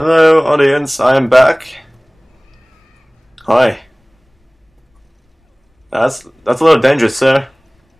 Hello, audience. I am back. Hi. That's that's a little dangerous, sir.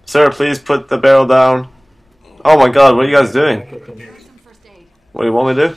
Sir, please put the barrel down. Oh my God, what are you guys doing? What do you want me to do?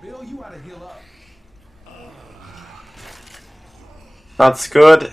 Bill, you ought to heal up. That's good.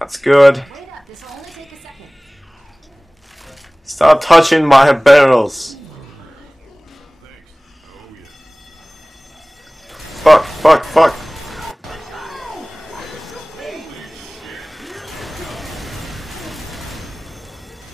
That's good. Wait up, this will only take a second. Stop touching my barrels. Fuck, fuck, fuck.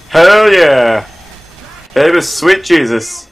Hell yeah! Baby, sweet Jesus.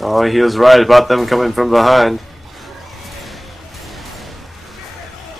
Oh, he was right about them coming from behind.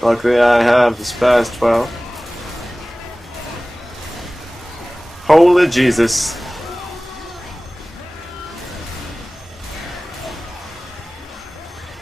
Luckily, I have the SPAS-12. Holy Jesus.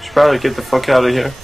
Should probably get the fuck out of here.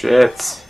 Shit.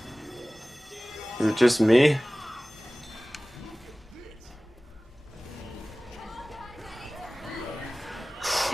Is it just me?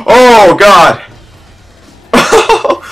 Oh god!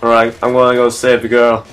Alright, I'm gonna go save the girl.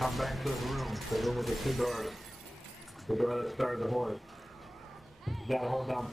Come back to the room, the room with the two doors. The door that started the horse. You gotta hold down.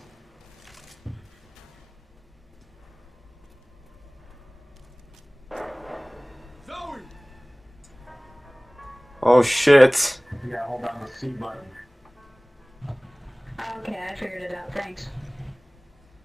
Zoe! Oh shit. You gotta hold down the C button. Okay, I figured it out. Thanks.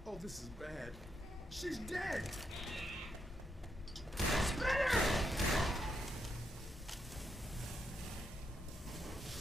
Oh, this is bad. She's dead.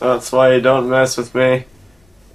That's why you don't mess with me.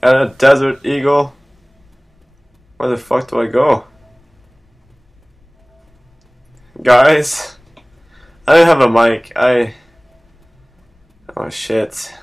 At a desert eagle. Where the fuck do I go? Guys, I don't have a mic. I. Oh shit.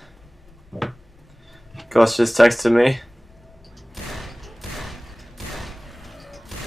Ghost just texted me.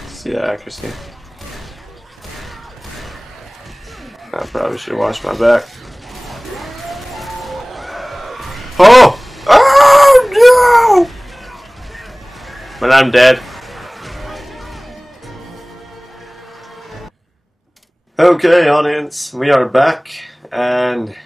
See the accuracy. I probably should wash my back. But I'm dead. Okay, audience, we are back, and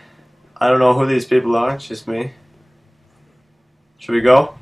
I don't know who these people are, it's just me. Should we go?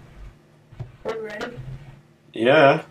Are ready? Yeah,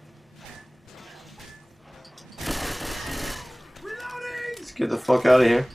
Reloading! let's get the fuck out of here.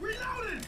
Reloading!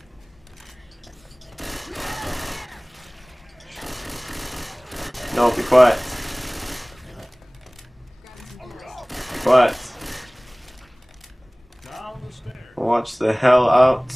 The stairs. Watch the hell out.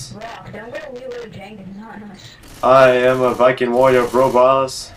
I am a Viking warrior, bro boss.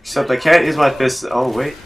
Except I can't use my fist. Oh, wait.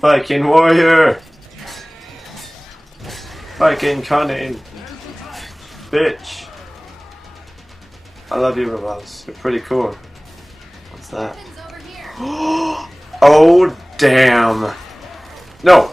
Viking warrior! Viking cunning! Bitch! I love you, Robots. You're pretty cool. What's that? Weapons. Oh, damn! No!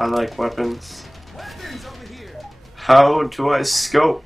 I like weapons. Weapons over here. How do I scope?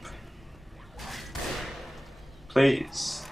Please.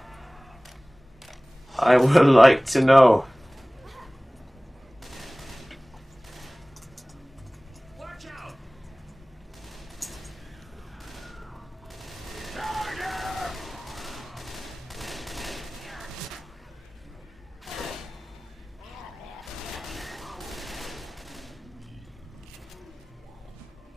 I would like to know.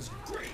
was great.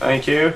Thank you.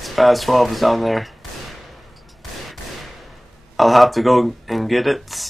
SPAS-12 is down there. I'll have to go and get it.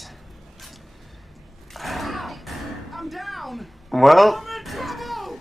Well, I'm in trouble!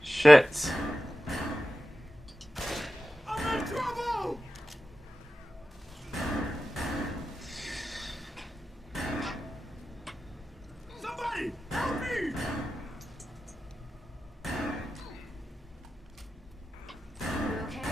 shit. I'm in trouble! Somebody! Help me! You okay?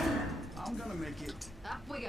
I'm gonna make it. Up we go.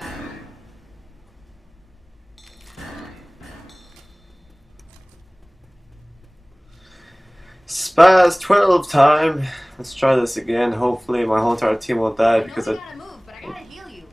SPAS-12 time. Let's try this again. Hopefully, my whole entire team won't die because I, gotta move, but I gotta heal you.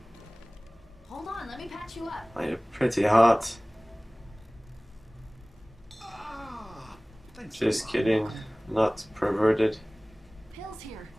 Hold on, let me patch you up. I'm pretty hot. Oh, thanks Just kidding. Not perverted. Pills here.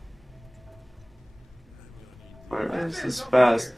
Where is the SPAS?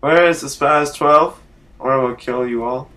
Where is the SPAS-12? Or I will kill you all.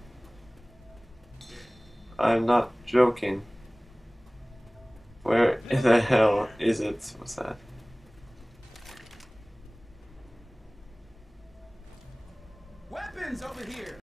I'm not joking. Where the hell is it? What's that?